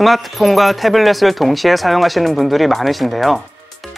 스마트폰과 태블릿을 동시에 사용하시는 분들이 많으신데요.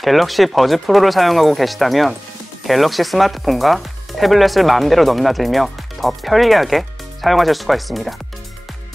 갤럭시 버즈 프로를 사용하고 계시다면 갤럭시 스마트폰과 태블릿을 마음대로 넘나들며 더 편리하게 사용하실 수가 있습니다.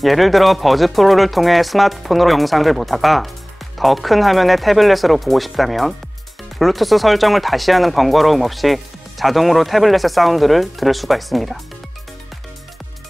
예를 들어 버즈 프로를 통해 스마트폰으로 영상을 보다가 더 큰 화면의 태블릿으로 보고 싶다면 블루투스 설정을 다시 하는 번거로움 없이 자동으로 태블릿의 사운드를 들을 수가 있습니다.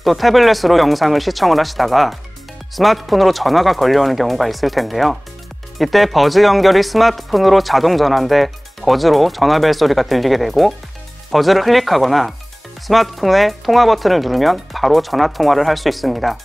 또 태블릿으로 영상을 시청을 하시다가 스마트폰으로 전화가 걸려오는 경우가 있을 텐데요. 이때 버즈 연결이 스마트폰으로 자동 전화인데 버즈로 전화벨 소리가 들리게 되고 버즈를 클릭하거나 스마트폰의 통화 버튼을 누르면 바로 전화 통화를 할 수 있습니다.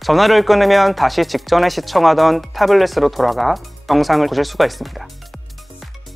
전화를 끊으면 다시 직전에 시청하던 타블렛으로 돌아가 영상을 보실 수가 있습니다.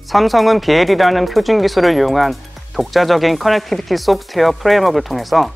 삼성은 BL이라는 표준 기술을 이용한 독자적인 connectivity 소프트웨어 framework를 통해서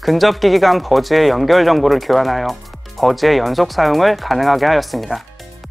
근접 기기 간 버즈의 연결 정보를 교환하여 버즈의 연속 사용을 가능하게 하였습니다.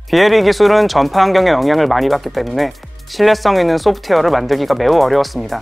BLE 기술은 전파 환경에 영향을 많이 받기 때문에 신뢰성 있는 소프트웨어를 만들기가 매우 어려웠습니다.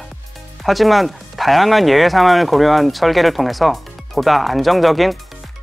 하지만 다양한 예외 상황을 고려한 설계를 통해서 보다 안정적인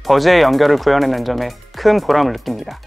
버즈의 연결을 구현해낸 점에 큰 보람을 느낍니다.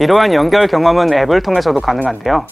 이러한 연결 경험은 앱을 통해서도 가능한데요.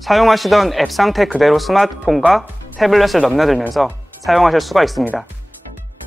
사용하시던 앱 상태 그대로 스마트폰과 태블릿을 넘나들면서 사용하실 수가 있습니다.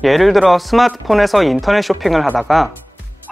예를 들어 스마트폰에서 인터넷 쇼핑을 하다가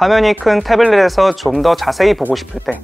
화면이 큰 태블릿에서 좀 더 자세히 보고 싶을 때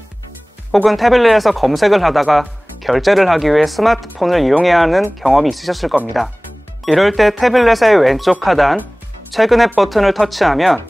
혹은 태블릿에서 검색을 하다가 결제를 하기 위해 스마트폰을 이용해야 하는 경험이 있으셨을 겁니다. 이럴 때 태블릿의 왼쪽 하단 최근 앱 버튼을 터치하면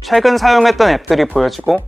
최근 사용했던 앱들이 보여지고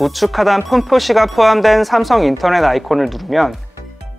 우측 하단 폰 표시가 포함된 삼성 인터넷 아이콘을 누르면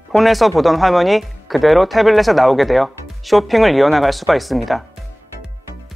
폰에서 보던 화면이 그대로 태블릿에 나오게 되어 쇼핑을 이어나갈 수가 있습니다.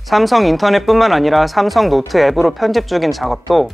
삼성 인터넷뿐만 아니라 삼성 노트 앱으로 편집 중인 작업도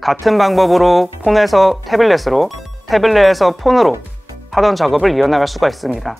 같은 방법으로 폰에서 태블릿으로 태블릿에서 폰으로 하던 작업을 이어나갈 수가 있습니다.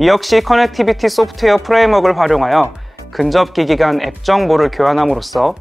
이 역시 connectivity 소프트웨어 framework를 활용하여 근접기기 간 앱 정보를 교환함으로써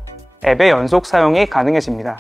앱의 연속 사용이 가능해집니다.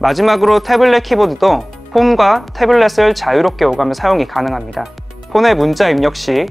마지막으로 태블릿 키보드도 폰과 태블릿을 자유롭게 오가며 사용이 가능합니다. 폰의 문자 입력 시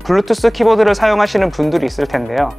블루투스 키보드를 사용하시는 분들이 있을 텐데요.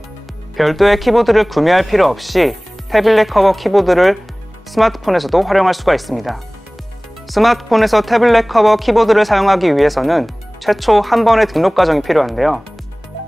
별도의 키보드를 구매할 필요 없이 태블릿 커버 키보드를 스마트폰에서도 활용할 수가 있습니다. 스마트폰에서 태블릿 커버 키보드를 사용하기 위해서는 최초 한 번의 등록 과정이 필요한데요.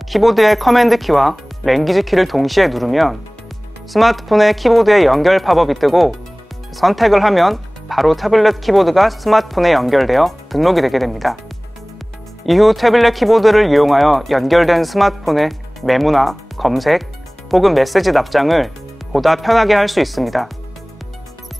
키보드의 command 키와 language 키를 동시에 누르면 스마트폰의 키보드의 연결 팝업이 뜨고 선택을 하면 바로 태블릿 키보드가 스마트폰에 연결되어 등록이 되게 됩니다. 이후 태블릿 키보드를 이용하여 연결된 스마트폰의 메모나 검색 혹은 메시지 답장을 보다 편하게 할 수 있습니다.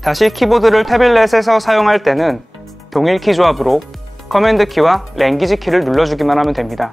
다시 키보드를 태블릿에서 사용할 때는 동일 키 조합으로 command 키와 language 키를 눌러주기만 하면 됩니다.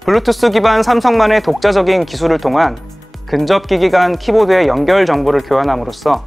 블루투스 기반 삼성만의 독자적인 기술을 통한 근접기기 간 키보드의 연결 정보를 교환함으로써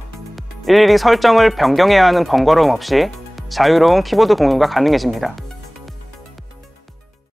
일일이 설정을 변경해야 하는 번거로움 없이 자유로운 키보드 공유가 가능해집니다.